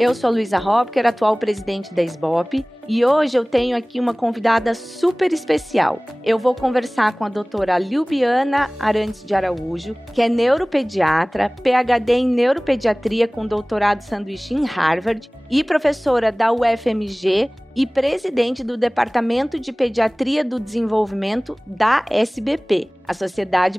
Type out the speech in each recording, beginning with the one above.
Eu sou Luísa Hopker, atual presidente da SBOP, e hoje eu tenho aqui uma convidada super especial. Eu vou conversar com a doutora Liubiana Arantes de Araújo, que é neuropediatra, PhD em neuropediatria com doutorado sanduíche em Harvard e professora da UFMG e presidente do Departamento de Pediatria do Desenvolvimento da SBP, a Sociedade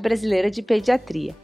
Brasileira de Pediatria.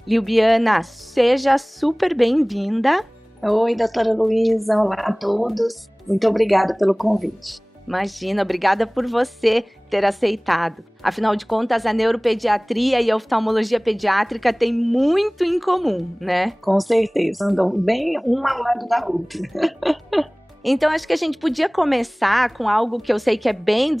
Liubiana, seja super bem-vinda. Oi, doutora Luísa, olá a todos. Muito obrigada pelo convite. Imagina, obrigada por você ter aceitado. Afinal de contas, a neuropediatria e a oftalmologia pediátrica têm muito em comum, né? Com certeza, andam bem uma ao lado da outra. Então, acho que a gente podia começar com algo que eu sei que é bem do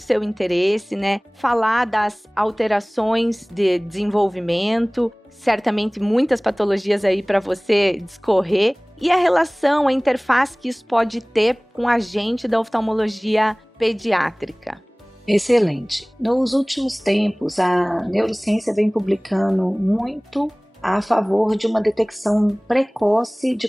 seu interesse, né? Falar das alterações de desenvolvimento, certamente muitas patologias aí para você discorrer, e a relação, a interface que isso pode ter com a gente da oftalmologia pediátrica. Excelente. Nos últimos tempos, a neurociência vem publicando muito a favor de uma detecção precoce de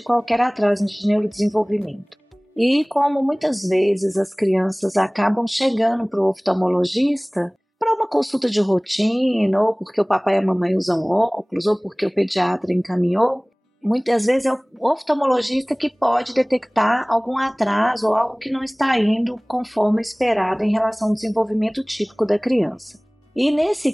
qualquer atraso de neurodesenvolvimento. E como muitas vezes as crianças acabam chegando para o oftalmologista para uma consulta de rotina, ou porque o papai e a mamãe usam óculos, ou porque o pediatra encaminhou, muitas vezes é o oftalmologista que pode detectar algum atraso ou algo que não está indo conforme esperado em relação ao desenvolvimento típico da criança. E nesse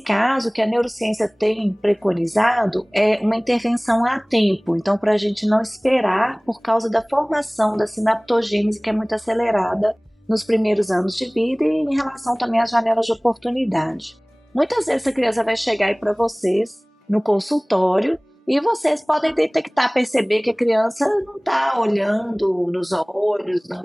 caso, que a neurociência tem preconizado é uma intervenção a tempo, então para a gente não esperar por causa da formação da sinaptogênese que é muito acelerada nos primeiros anos de vida e em relação também às janelas de oportunidade. Muitas vezes a criança vai chegar aí para vocês no consultório e vocês podem detectar, perceber que a criança não está olhando nos olhos, não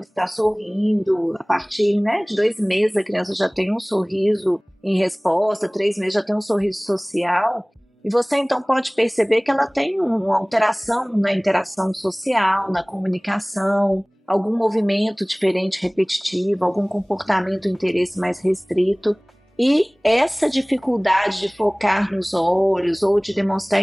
está sorrindo. A partir né, de dois meses, a criança já tem um sorriso em resposta, três meses já tem um sorriso social. E você então pode perceber que ela tem uma alteração na interação social, na comunicação, algum movimento diferente, repetitivo, algum comportamento, interesse mais restrito. E essa dificuldade de focar nos olhos ou de demonstrar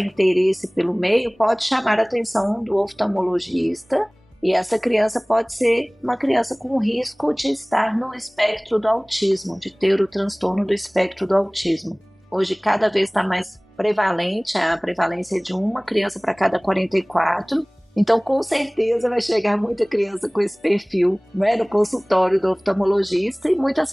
interesse pelo meio pode chamar a atenção do oftalmologista. E essa criança pode ser uma criança com risco de estar no espectro do autismo, de ter o transtorno do espectro do autismo. Hoje, cada vez está mais prevalente, a prevalência é de uma criança para cada 44, então, com certeza, vai chegar muita criança com esse perfil né, no consultório do oftalmologista e muitas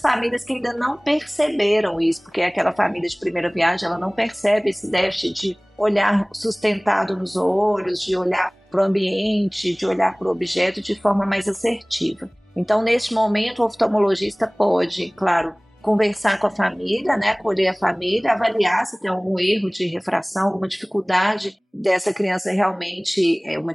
famílias que ainda não perceberam isso, porque aquela família de primeira viagem, ela não percebe esse déficit de olhar sustentado nos olhos, de olhar para o ambiente, de olhar para o objeto de forma mais assertiva. Então, neste momento, o oftalmologista pode, claro, conversar com a família, né, acolher a família, avaliar se tem algum erro de refração, alguma dificuldade dessa criança realmente, é uma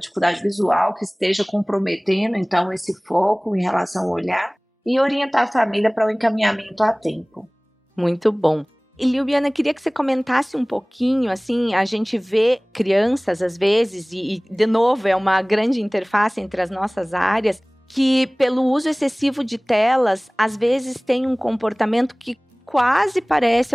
dificuldade visual que esteja comprometendo então esse foco em relação ao olhar e orientar a família para o encaminhamento a tempo. Muito bom. E Liubiana, queria que você comentasse um pouquinho, assim, a gente vê crianças às vezes, e, e de novo é uma grande interface entre as nossas áreas, que, pelo uso excessivo de telas, às vezes tem um comportamento que quase parece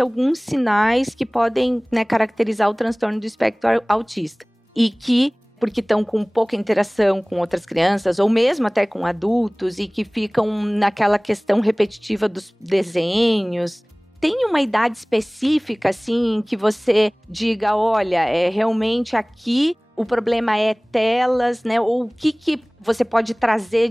alguns sinais que podem né, caracterizar o transtorno do espectro autista. E que, porque estão com pouca interação com outras crianças, ou mesmo até com adultos, e que ficam naquela questão repetitiva dos desenhos. Tem uma idade específica, assim, que você diga: olha, é realmente aqui o problema é telas, né? Ou o que, que você pode trazer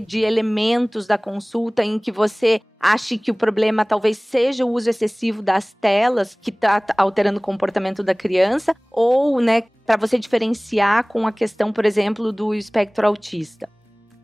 de elementos da consulta em que você ache que o problema talvez seja o uso excessivo das telas que está alterando o comportamento da criança, ou, né, para você diferenciar com a questão, por exemplo, do espectro autista.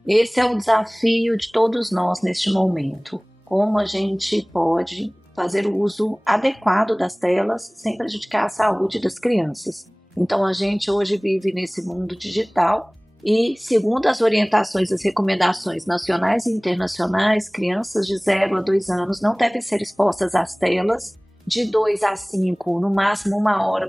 Esse é o desafio de todos nós neste momento. Como a gente pode fazer o uso adequado das telas sem prejudicar a saúde das crianças. Então a gente hoje vive nesse mundo digital E, segundo as orientações e as recomendações nacionais e internacionais, crianças de 0 a 2 anos não devem ser expostas às telas de 2 a 5, no máximo uma hora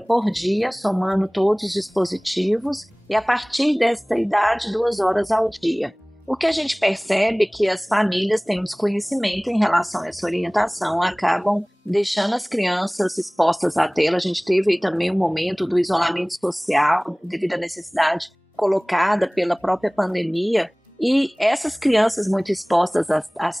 por dia, somando todos os dispositivos, e a partir desta idade, duas horas ao dia. O que a gente percebe é que as famílias têm um desconhecimento em relação a essa orientação, acabam deixando as crianças expostas à tela. A gente teve aí também um momento do isolamento social, devido à necessidade colocada pela própria pandemia. E essas crianças muito expostas às, às,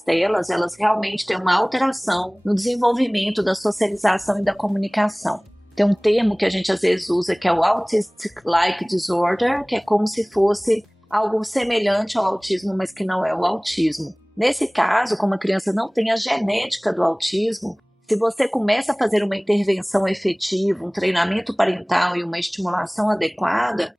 telas, elas realmente têm uma alteração no desenvolvimento da socialização e da comunicação. Tem um termo que a gente às vezes usa que é o Autistic-like Disorder, que é como se fosse algo semelhante ao autismo, mas que não é o autismo. Nesse caso, como a criança não tem a genética do autismo, se você começa a fazer uma intervenção efetiva, um treinamento parental e uma estimulação adequada,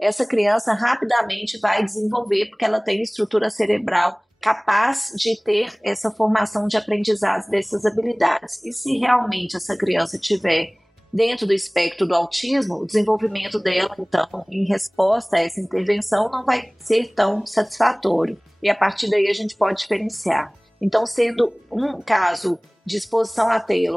essa criança rapidamente vai desenvolver, porque ela tem estrutura cerebral capaz de ter essa formação de aprendizado dessas habilidades. E se realmente essa criança tiver dentro do espectro do autismo, o desenvolvimento dela, então, em resposta a essa intervenção, não vai ser tão satisfatório. E a partir daí a gente pode diferenciar. Então, sendo um caso de exposição à tela,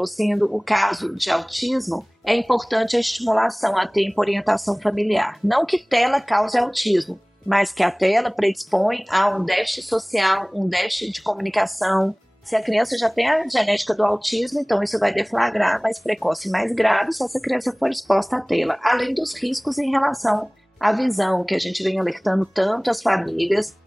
ou sendo o caso de autismo, é importante a estimulação a tempo orientação familiar. Não que tela cause autismo, mas que a tela predispõe a um déficit social, um déficit de comunicação. Se a criança já tem a genética do autismo, então isso vai deflagrar mais precoce e mais grave se essa criança for exposta à tela, além dos riscos em relação à visão, que a gente vem alertando tanto as famílias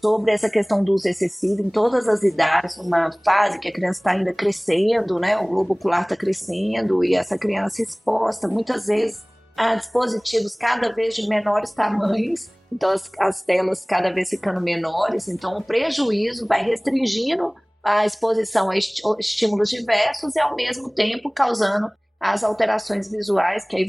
sobre essa questão do uso excessivo em todas as idades, uma fase que a criança está ainda crescendo, né? O globo ocular está crescendo e essa criança exposta muitas vezes a dispositivos cada vez de menores tamanhos, então as, as telas cada vez ficando menores, então o prejuízo vai restringindo a exposição a estímulos diversos e ao mesmo tempo causando as alterações visuais, que aí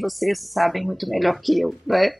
vocês sabem muito melhor que eu, né?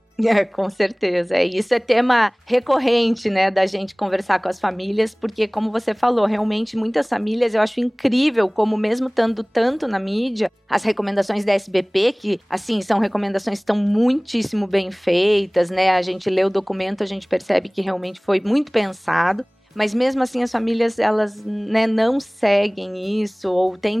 É, com certeza. Isso é tema recorrente, né, da gente conversar com as famílias, porque, como você falou, realmente muitas famílias, eu acho incrível como, mesmo estando tanto na mídia, as recomendações da SBP, que, assim, são recomendações que estão muitíssimo bem feitas, né? A gente lê o documento, a gente percebe que realmente foi muito pensado. Mas mesmo assim as famílias elas né, não seguem isso ou têm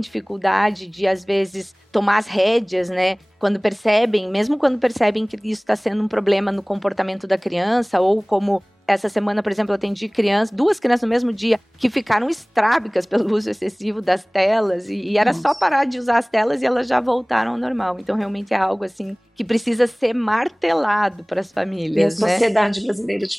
dificuldade de às vezes tomar as rédeas, né? Quando percebem, mesmo quando percebem que isso está sendo um problema no comportamento da criança ou como essa semana, por exemplo, eu atendi crianças, duas crianças no mesmo dia, que ficaram estrábicas pelo uso excessivo das telas. E, e era Nossa. só parar de usar as telas e elas já voltaram ao normal. Então, realmente é algo assim que precisa ser martelado para as famílias. E a né? Sociedade Brasileira de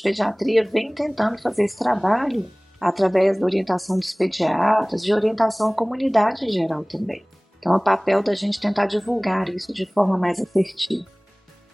Pediatria vem tentando fazer esse trabalho através da orientação dos pediatras, de orientação à comunidade em geral também. Então, é o papel da gente tentar divulgar isso de forma mais assertiva.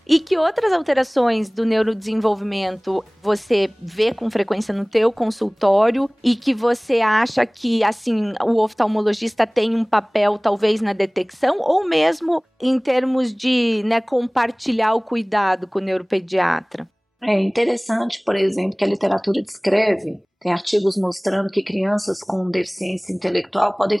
E que outras alterações do neurodesenvolvimento você vê com frequência no teu consultório e que você acha que assim o oftalmologista tem um papel talvez na detecção ou mesmo em termos de né, compartilhar o cuidado com o neuropediatra? É interessante, por exemplo, que a literatura descreve, tem artigos mostrando que crianças com deficiência intelectual podem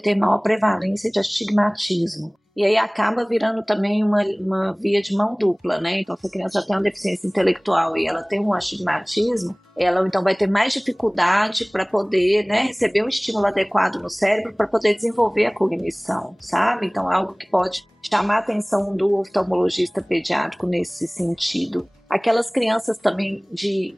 ter maior prevalência de astigmatismo. E aí acaba virando também uma, uma via de mão dupla, né? Então, se a criança tem uma deficiência intelectual e ela tem um astigmatismo, ela então vai ter mais dificuldade para poder né, receber um estímulo adequado no cérebro para poder desenvolver a cognição, sabe? Então, é algo que pode chamar a atenção do oftalmologista pediátrico nesse sentido. Aquelas crianças também de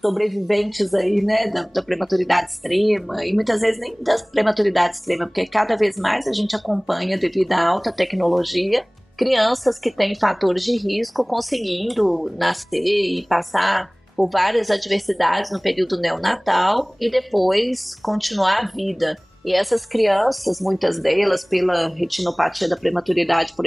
sobreviventes aí, né, da, da, prematuridade extrema, e muitas vezes nem da prematuridade extrema, porque cada vez mais a gente acompanha, devido à alta tecnologia, crianças que têm fatores de risco conseguindo nascer e passar por várias adversidades no período neonatal e depois continuar a vida. E essas crianças, muitas delas, pela retinopatia da prematuridade, por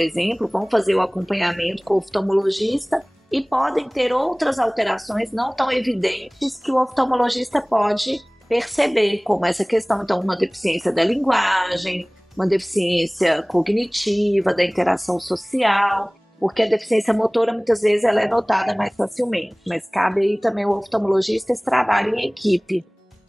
exemplo, vão fazer o acompanhamento com o oftalmologista e podem ter outras alterações não tão evidentes que o oftalmologista pode perceber, como essa questão, então, uma deficiência da linguagem, uma deficiência cognitiva, da interação social, porque a deficiência motora muitas vezes ela é notada mais facilmente, mas cabe aí também o oftalmologista esse trabalho em equipe.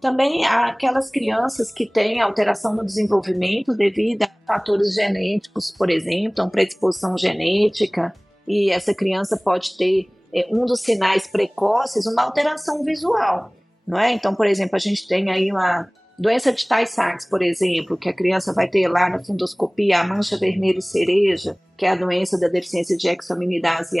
Também há aquelas crianças que têm alteração no desenvolvimento devido a fatores genéticos, por exemplo, então predisposição genética, e essa criança pode ter é, um dos sinais precoces uma alteração visual, não é? Então, por exemplo, a gente tem aí uma doença de Tay-Sachs, por exemplo, que a criança vai ter lá na fundoscopia a mancha vermelha cereja, que é a doença da deficiência de examinidase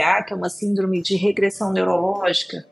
A, que é uma síndrome de regressão neurológica.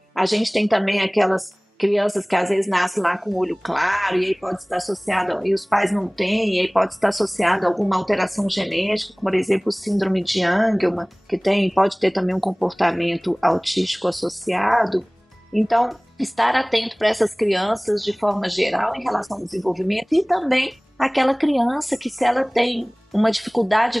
A gente tem também aquelas crianças que às vezes nascem lá com o olho claro e aí pode estar associado, e os pais não têm, e aí pode estar associado a alguma alteração genética, como por exemplo o síndrome de Angelman, que tem, pode ter também um comportamento autístico associado. Então, estar atento para essas crianças de forma geral em relação ao desenvolvimento e também aquela criança que se ela tem uma dificuldade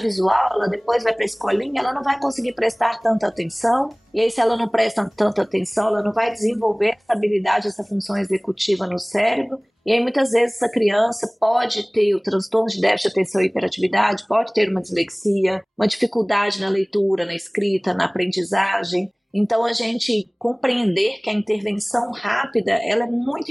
visual, ela depois vai para a escolinha, ela não vai conseguir prestar tanta atenção, e aí se ela não presta tanta atenção, ela não vai desenvolver essa habilidade, essa função executiva no cérebro, e aí muitas vezes essa criança pode ter o transtorno de déficit de atenção e hiperatividade, pode ter uma dislexia, uma dificuldade na leitura, na escrita, na aprendizagem, então, a gente compreender que a intervenção rápida ela é muito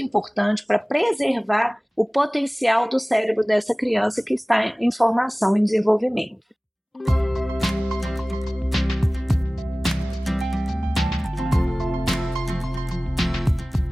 importante para preservar o potencial do cérebro dessa criança que está em formação e desenvolvimento.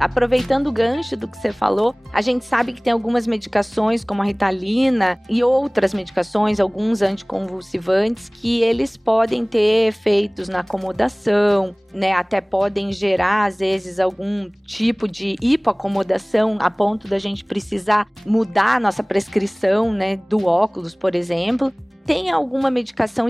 Aproveitando o gancho do que você falou, a gente sabe que tem algumas medicações, como a Ritalina e outras medicações, alguns anticonvulsivantes, que eles podem ter efeitos na acomodação, né? Até podem gerar, às vezes, algum tipo de hipoacomodação a ponto da gente precisar mudar a nossa prescrição, né? Do óculos, por exemplo. Tem alguma medicação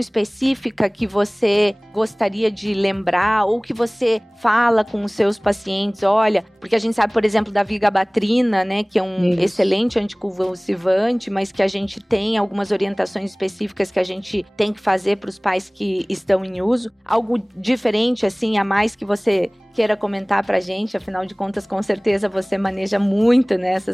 específica que você gostaria de lembrar ou que você fala com os seus pacientes? Olha, porque a gente sabe, por exemplo, da vigabatrina, né, que é um Isso. excelente anticonvulsivante, mas que a gente tem algumas orientações específicas que a gente tem que fazer para os pais que estão em uso. Algo diferente, assim, a mais que você queira comentar para a gente, afinal de contas, com certeza você maneja muito né,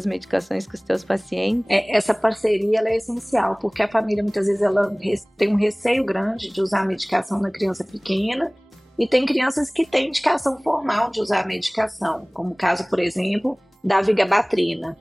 medicações com os seus pacientes. É, essa parceria é essencial, porque a família muitas vezes ela tem um receio grande de usar a medicação na criança pequena e tem crianças que têm indicação formal de usar a medicação, como o caso, por exemplo, da vigabatrina.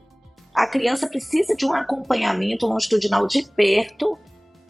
A criança precisa de um acompanhamento longitudinal de perto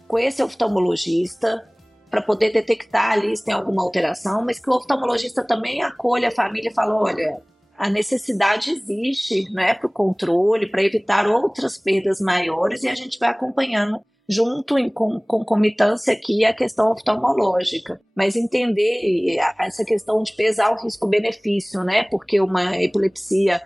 com esse oftalmologista, para poder detectar ali se tem alguma alteração, mas que o oftalmologista também acolha a família e fala: olha, a necessidade existe né, para o controle, para evitar outras perdas maiores, e a gente vai acompanhando junto em concomitância aqui a questão oftalmológica, mas entender essa questão de pesar o risco-benefício, né? Porque uma epilepsia,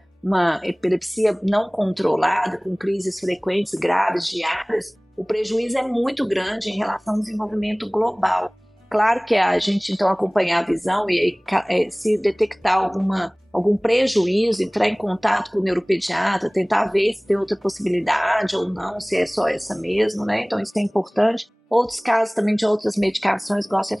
uma epilepsia não controlada, com crises frequentes, graves, diárias, o prejuízo é muito grande em relação ao desenvolvimento global. Claro que a gente então acompanhar a visão e aí, é, se detectar alguma, algum prejuízo, entrar em contato com o neuropediatra, tentar ver se tem outra possibilidade ou não, se é só essa mesmo, né? Então isso é importante. Outros casos também de outras medicações, igual você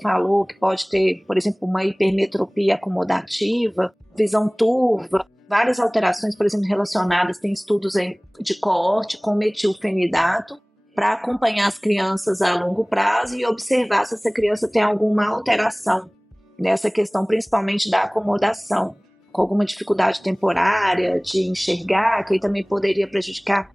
falou, que pode ter, por exemplo, uma hipermetropia acomodativa, visão turva, várias alterações, por exemplo, relacionadas, tem estudos de coorte com metilfenidato, para acompanhar as crianças a longo prazo e observar se essa criança tem alguma alteração nessa questão, principalmente da acomodação, com alguma dificuldade temporária de enxergar, que aí também poderia prejudicar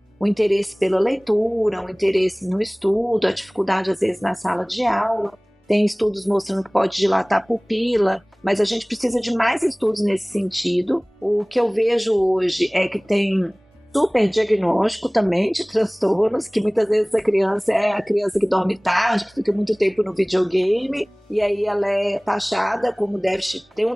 o interesse pela leitura, o interesse no estudo, a dificuldade às vezes na sala de aula. Tem estudos mostrando que pode dilatar a pupila, mas a gente precisa de mais estudos nesse sentido. O que eu vejo hoje é que tem super diagnóstico também de transtornos, que muitas vezes a criança é a criança que dorme tarde, que fica muito tempo no videogame, e aí ela é taxada como déficit, tem um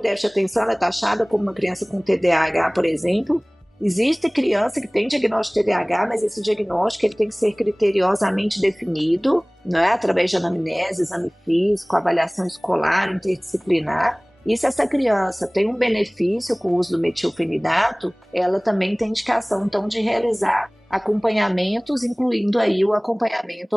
déficit de atenção, ela é taxada como uma criança com TDAH, por exemplo. Existe criança que tem diagnóstico de TDAH, mas esse diagnóstico ele tem que ser criteriosamente definido, não é? através de anamnese, exame físico, avaliação escolar, interdisciplinar. E se essa criança tem um benefício com o uso do metilfenidato, ela também tem indicação então de realizar acompanhamentos, incluindo aí o acompanhamento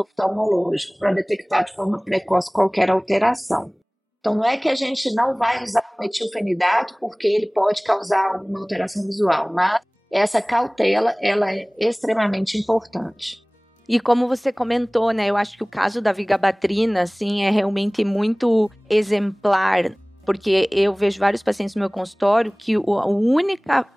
oftalmológico para detectar de forma precoce qualquer alteração. Então não é que a gente não vai usar o metilfenidato porque ele pode causar alguma alteração visual, mas essa cautela ela é extremamente importante. E como você comentou, né, eu acho que o caso da vigabatrina, assim, é realmente muito exemplar porque eu vejo vários pacientes no meu consultório que a única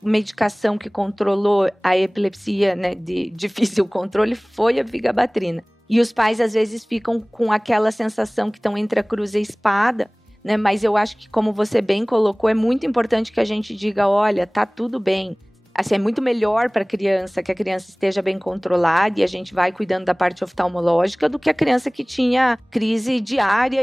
medicação que controlou a epilepsia né, de difícil controle foi a vigabatrina. E os pais às vezes ficam com aquela sensação que estão entre a cruz e a espada, né? Mas eu acho que, como você bem colocou, é muito importante que a gente diga: olha, tá tudo bem assim, é muito melhor para a criança que a criança esteja bem controlada e a gente vai cuidando da parte oftalmológica do que a criança que tinha crise diária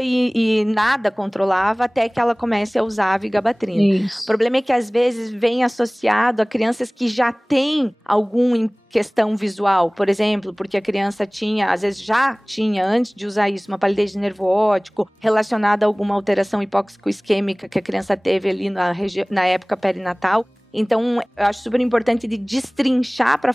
e, e nada controlava até que ela comece a usar a vigabatrina. Isso. O problema é que às vezes vem associado a crianças que já têm algum questão visual, por exemplo, porque a criança tinha, às vezes já tinha, antes de usar isso, uma palidez de nervo óptico relacionada a alguma alteração hipóxico-isquêmica que a criança teve ali na, na época perinatal. Então, eu acho super importante de destrinchar para a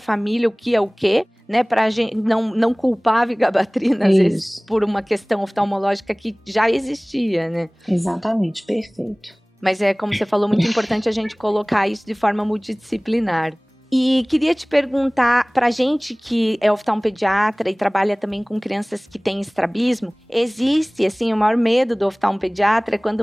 família o que é o que, né, para a gente não, não culpar a vigabatrina, às Isso. vezes, por uma questão oftalmológica que já existia, né? Exatamente, perfeito. Mas é, como você falou, muito importante a gente colocar isso de forma multidisciplinar. E queria te perguntar, para gente que é oftalmopediatra e trabalha também com crianças que têm estrabismo, existe, assim, o maior medo do oftalmopediatra é quando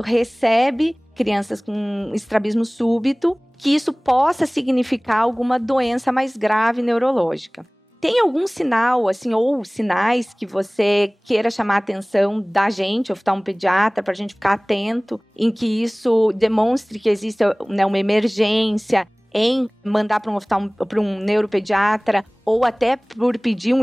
recebe crianças com estrabismo súbito que isso possa significar alguma doença mais grave neurológica. Tem algum sinal, assim, ou sinais que você queira chamar a atenção da gente, oftalmopediatra, para a gente ficar atento em que isso demonstre que existe né, uma emergência em mandar para um, para um neuropediatra ou até por pedir um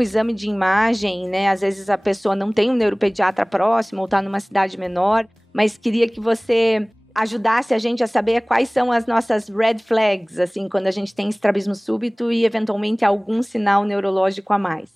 exame de imagem, né? Às vezes a pessoa não tem um neuropediatra próximo ou está numa cidade menor, mas queria que você ajudasse a gente a saber quais são as nossas red flags, assim, quando a gente tem estrabismo súbito e eventualmente algum sinal neurológico a mais.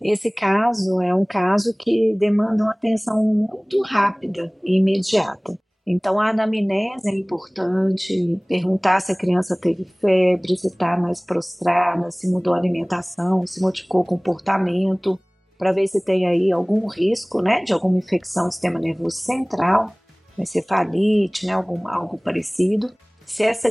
Esse caso é um caso que demanda uma atenção muito rápida e imediata. Então, a anamnese é importante, perguntar se a criança teve febre, se está mais prostrada, se mudou a alimentação, se modificou o comportamento, para ver se tem aí algum risco né, de alguma infecção do sistema nervoso central encefalite, né, algum, algo parecido. Se essa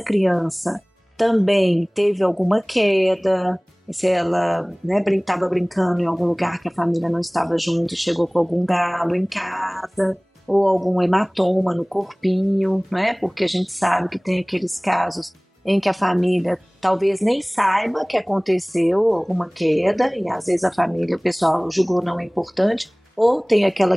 criança também teve alguma queda, se ela estava né, brincando em algum lugar que a família não estava junto e chegou com algum galo em casa, ou algum hematoma no corpinho, né? Porque a gente sabe que tem aqueles casos em que a família talvez nem saiba que aconteceu alguma queda e às vezes a família, o pessoal julgou não é importante, ou tem aquela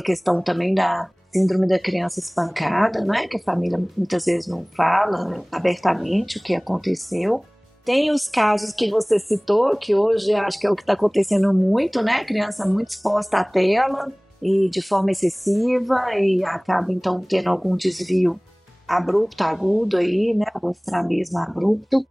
questão também da síndrome da criança espancada, não é que a família muitas vezes não fala abertamente o que aconteceu. Tem os casos que você citou, que hoje acho que é o que está acontecendo muito, né? Criança muito exposta à tela e de forma excessiva e acaba então tendo algum desvio abrupto, agudo aí, né? Algum estrabismo abrupto.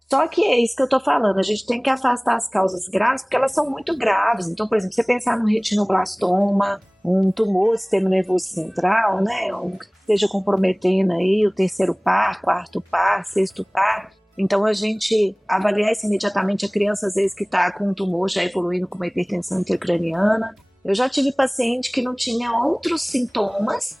Só que é isso que eu estou falando, a gente tem que afastar as causas graves, porque elas são muito graves. Então, por exemplo, você pensar no retinoblastoma, um tumor do sistema nervoso central, né, um que esteja comprometendo aí o terceiro par, quarto par, sexto par. Então, a gente avaliar isso imediatamente a criança, às vezes, que está com um tumor já evoluindo com uma hipertensão intracraniana. Eu já tive paciente que não tinha outros sintomas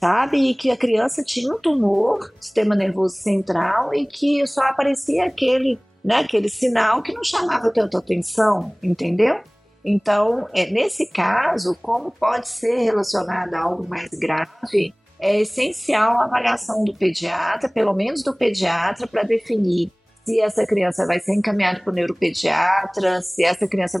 sabe? E que a criança tinha um tumor, sistema nervoso central, e que só aparecia aquele, né, aquele sinal que não chamava tanta atenção, entendeu? Então, é, nesse caso, como pode ser relacionado a algo mais grave, é essencial a avaliação do pediatra, pelo menos do pediatra, para definir se essa criança vai ser encaminhada para o neuropediatra, se essa criança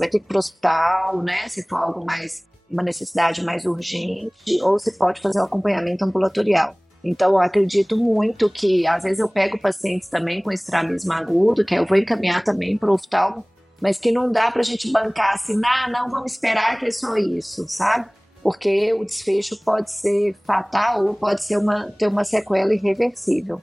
vai ter que ir para o hospital, né? Se for algo mais uma necessidade mais urgente, ou se pode fazer um acompanhamento ambulatorial. Então, eu acredito muito que, às vezes, eu pego pacientes também com estrabismo agudo, que eu vou encaminhar também para o oftalmo, mas que não dá para a gente bancar assim, ah, não, vamos esperar que é só isso, sabe? Porque o desfecho pode ser fatal ou pode ser uma, ter uma sequela irreversível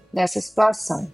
nessa situação.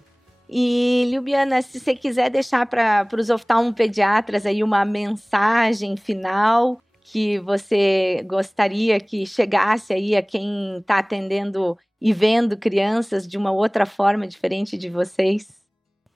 E, Liubiana, se você quiser deixar para os oftalmopediatras aí uma mensagem final que você gostaria que chegasse aí a quem está atendendo e vendo crianças de uma outra forma diferente de vocês?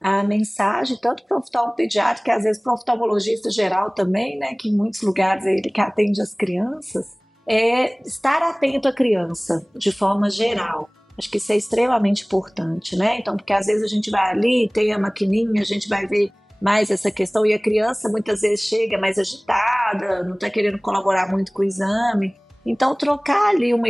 A mensagem, tanto para o oftalmopediatra, que às vezes para o oftalmologista geral também, né, que em muitos lugares é ele que atende as crianças, é estar atento à criança de forma geral. Acho que isso é extremamente importante, né? Então, porque às vezes a gente vai ali, tem a maquininha, a gente vai ver mais essa questão. E a criança muitas vezes chega mais agitada, não está querendo colaborar muito com o exame. Então, trocar ali uma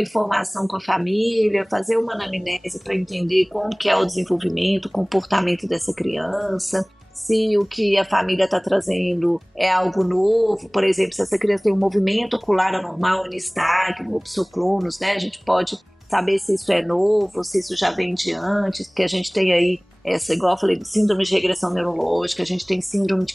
informação com a família, fazer uma anamnese para entender como que é o desenvolvimento, o comportamento dessa criança, se o que a família está trazendo é algo novo, por exemplo, se essa criança tem um movimento ocular anormal, nistagmo, psoclonos, né? A gente pode saber se isso é novo, se isso já vem de antes, que a gente tem aí essa, igual eu falei, síndrome de regressão neurológica, a gente tem síndrome de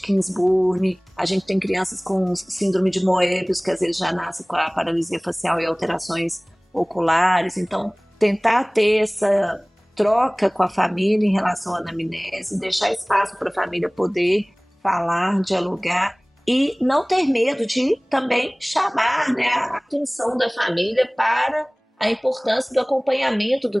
Kingsburn, a gente tem crianças com síndrome de Moebius, que às vezes já nascem com a paralisia facial e alterações oculares. Então, tentar ter essa troca com a família em relação à anamnese, deixar espaço para a família poder falar, dialogar e não ter medo de também chamar né, a atenção da família para a importância do acompanhamento do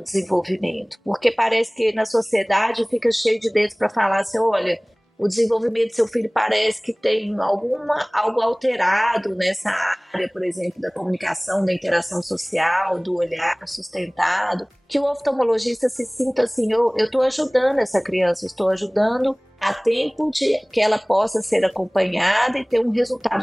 desenvolvimento, porque parece que na sociedade fica cheio de dedos para falar assim, olha, o desenvolvimento do seu filho parece que tem alguma algo alterado nessa área, por exemplo, da comunicação, da interação social, do olhar sustentado, que o oftalmologista se sinta assim, eu estou ajudando essa criança, estou ajudando a tempo de que ela possa ser acompanhada e ter um resultado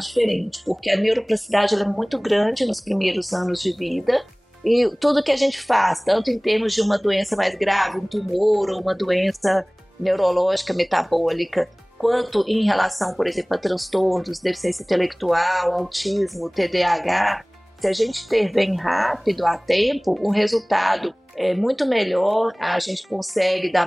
diferente, porque a neuroplasticidade é muito grande nos primeiros anos de vida e tudo que a gente faz, tanto em termos de uma doença mais grave, um tumor ou uma doença neurológica metabólica, quanto em relação, por exemplo, a transtornos, deficiência intelectual, autismo, TDAH, se a gente intervém rápido, a tempo, o resultado é muito melhor, a gente consegue dar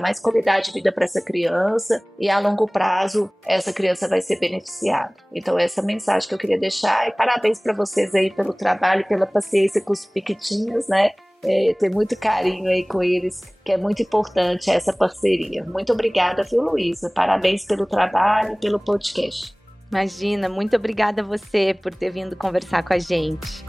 mais qualidade de vida para essa criança e a longo prazo essa criança vai ser beneficiada. Então essa é a mensagem que eu queria deixar e parabéns para vocês aí pelo trabalho, pela paciência com os piquitinhos, né? É, ter muito carinho aí com eles, que é muito importante essa parceria. Muito obrigada, viu, Luísa? Parabéns pelo trabalho e pelo podcast. Imagina, muito obrigada a você por ter vindo conversar com a gente.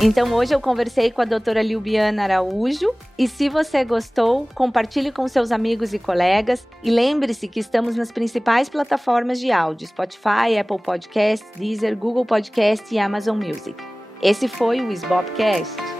Então hoje eu conversei com a doutora Lilbiana Araújo e se você gostou, compartilhe com seus amigos e colegas e lembre-se que estamos nas principais plataformas de áudio: Spotify, Apple Podcasts, Deezer, Google Podcast e Amazon Music. Esse foi o Sbobcast.